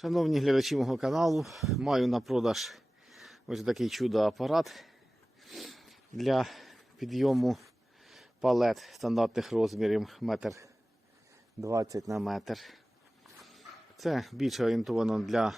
Шановні глядачі мого каналу, маю на продаж ось такий чудо-апарат для підйому палет стандартних розмірів 1,20 на метр. Це більше орієнтовано для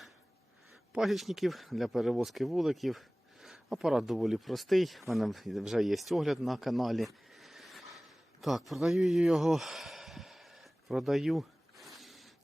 пасічників, для перевозки вуликів. Апарат доволі простий, в мене вже є огляд на каналі. Так, продаю його. Продаю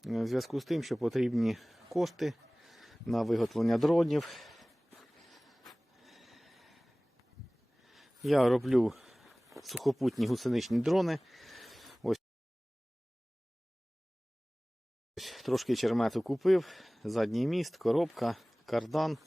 е, в зв'язку з тим, що потрібні кошти на виготовлення дронів. Я роблю сухопутні гусеничні дрони. Ось трошки чермету купив, задній міст, коробка, кардан.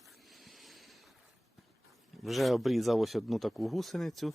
Вже обрізав ось одну таку гусеницю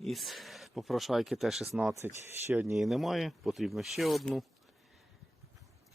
із попрошайки Т-16. Ще однієї немає, потрібно ще одну.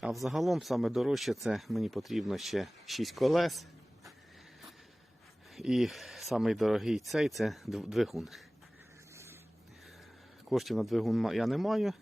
А взагалом саме дорожче це мені потрібно ще 6 колес. І самий дорогий цей це двигун. Коштів на двигун я не маю.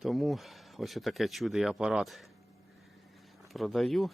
Тому ось таке чудий апарат продаю.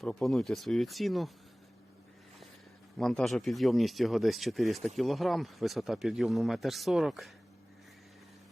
Пропонуйте свою ціну. Вантажопідйомність його десь 400 кг, висота підйомну 1,40 м.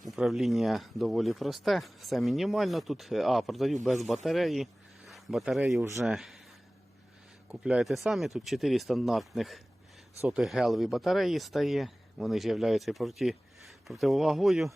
Управління доволі просте, все мінімально тут. А, продаю без батареї. Батареї вже купляєте самі. Тут 4 стандартних сотих гелові батареї стає. Вони ж являються проти, противовагою.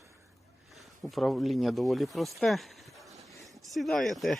Управління доволі просте. Сідаєте.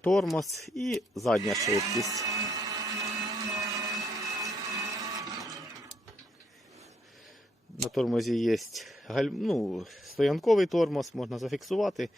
Тормоз і задня швидкість. Тормозі є ну, стоянковий тормоз, можна зафіксувати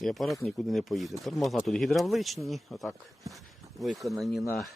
і апарат нікуди не поїде. Тормоза тут гідравличні, отак виконані на,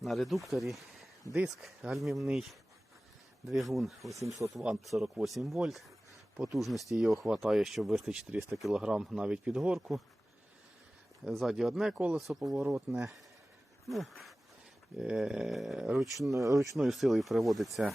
на редукторі. Диск гальмівний, двигун 800 Вт 48 вольт. Потужності його вистачає, щоб вести 400 кг навіть під горку. Ззаді одне колесо поворотне. Ну, ручною силою приводиться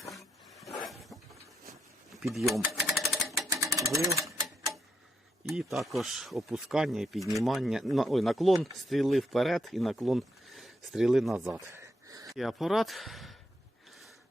підйом вил. І також опускання і піднімання, ой, наклон стріли вперед і наклон стріли назад. І апарат.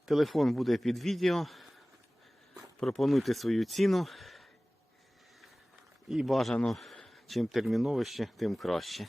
Телефон буде під відео. Пропонуйте свою ціну. І бажано, чим терміновище, тим краще.